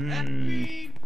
Mm.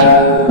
Yeah.